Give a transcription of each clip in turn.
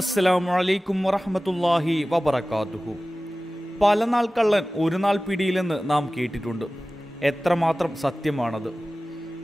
അസ്സലാമു അലൈക്കും വറഹ്മത്തുള്ളാഹി വബറകാതുഹു. പല നാൾ കള്ളൻ ഒരു നാൾ പിടിയിലെന്ന് നാം കേട്ടിട്ടുണ്ട്. എത്രമാത്രം സത്യമാണത്.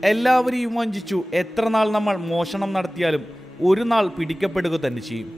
എല്ലാവരെയും വഞ്ചിച്ചു എത്ര നാൾ നമ്മൾ മോഷണം നടത്തിയാലും ഒരു നാൾ പിടിക്കപ്പെടുക തന്നെ ചെയ്യും.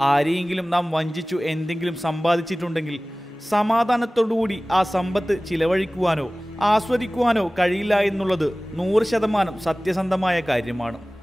ആരെയെങ്കിലും നാം വഞ്ചിച്ചു എന്തെങ്കിലും സമ്പാദിച്ചിട്ടുണ്ടെങ്കിൽ സമാധാനത്തോടുകൂടി ആ സമ്പത്ത് ചിലവഴിക്കുവാനോ ആസ്വദിക്കുവാനോ കഴിയില്ല എന്നുള്ളത് നൂറ് ശതമാനം സത്യസന്ധമായ കാര്യമാണ്.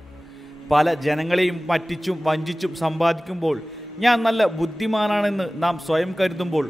പല ജനങ്ങളെയും പറ്റിച്ചും വഞ്ചിച്ചും സമ്പാദിക്കുമ്പോൾ ഞാൻ നല്ല ബുദ്ധിമാനാണെന്ന് നാം സ്വയം കരുതുമ്പോൾ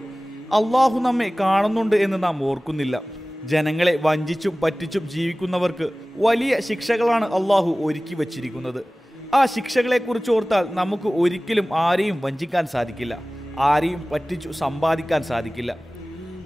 അള്ളാഹു നമ്മെ കാണുന്നുണ്ട് എന്ന് നാം ഓർക്കുന്നില്ല. ജനങ്ങളെ വഞ്ചിച്ചും പറ്റിച്ചും ജീവിക്കുന്നവർക്ക് വലിയ ശിക്ഷകളാണ് അള്ളാഹു ഒരുക്കി വച്ചിരിക്കുന്നത്. ആ ശിക്ഷകളെക്കുറിച്ച് ഓർത്താൽ നമുക്ക് ഒരിക്കലും ആരെയും വഞ്ചിക്കാൻ സാധിക്കില്ല. ആരെയും പറ്റിച്ചു സമ്പാദിക്കാൻ സാധിക്കില്ല.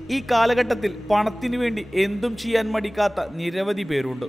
ഈ കാലഘട്ടത്തിൽ പണത്തിനു വേണ്ടി എന്തും ചെയ്യാൻ മടിക്കാത്ത നിരവധി പേരുണ്ട്.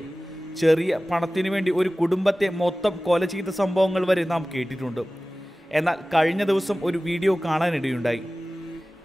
ചെറിയ പണത്തിനു വേണ്ടി ഒരു കുടുംബത്തെ മൊത്തം കൊല ചെയ്ത സംഭവങ്ങൾ വരെ നാം കേട്ടിട്ടുണ്ട്. എന്നാൽ കഴിഞ്ഞ ദിവസം ഒരു വീഡിയോ കാണാനിടയുണ്ടായി.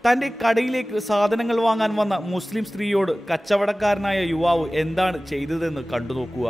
തന്റെ കടയിലേക്ക് സാധനങ്ങൾ വാങ്ങാൻ വന്ന മുസ്ലിം സ്ത്രീയോട് കച്ചവടക്കാരനായ യുവാവ് എന്താണ് ചെയ്തതെന്ന് കണ്ടു നോക്കുക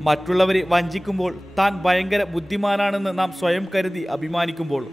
മറ്റുള്ളവരെ വഞ്ചിക്കുമ്പോൾ താൻ ഭയങ്കര ബുദ്ധിമാനാണെന്ന് നാം സ്വയം കരുതി അഭിമാനിക്കുമ്പോൾ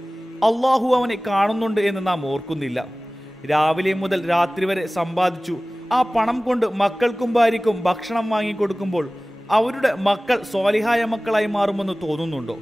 അള്ളാഹു അവനെ കാണുന്നുണ്ട് എന്ന് നാം ഓർക്കുന്നില്ല. രാവിലെ മുതൽ രാത്രി വരെ സമ്പാദിച്ചു. ആ പണം കൊണ്ട് മക്കൾക്കും ഭാര്യക്കും ഭക്ഷണം വാങ്ങിക്കൊടുക്കുമ്പോൾ അവരുടെ മക്കൾ സ്വാലിഹായ മക്കളായി മാറുമെന്ന് തോന്നുന്നുണ്ടോ?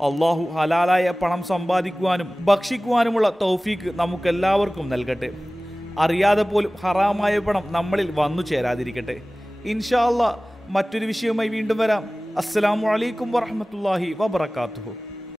അള്ളാഹു ഹലാലായ പണം സമ്പാദിക്കുവാനും ഭക്ഷിക്കുവാനുമുള്ള തൗഫീക്ക് നമുക്കെല്ലാവർക്കും നൽകട്ടെ. അറിയാതെ പോലും ഹറാമായ പണം നമ്മളിൽ വന്നു ചേരാതിരിക്കട്ടെ. ഇൻഷാല്ല മറ്റൊരു വിഷയവുമായി വീണ്ടും വരാം. അസ്സാം വലൈക്കും വറഹ്മത്തുള്ളാഹി വബറകാതുഹു.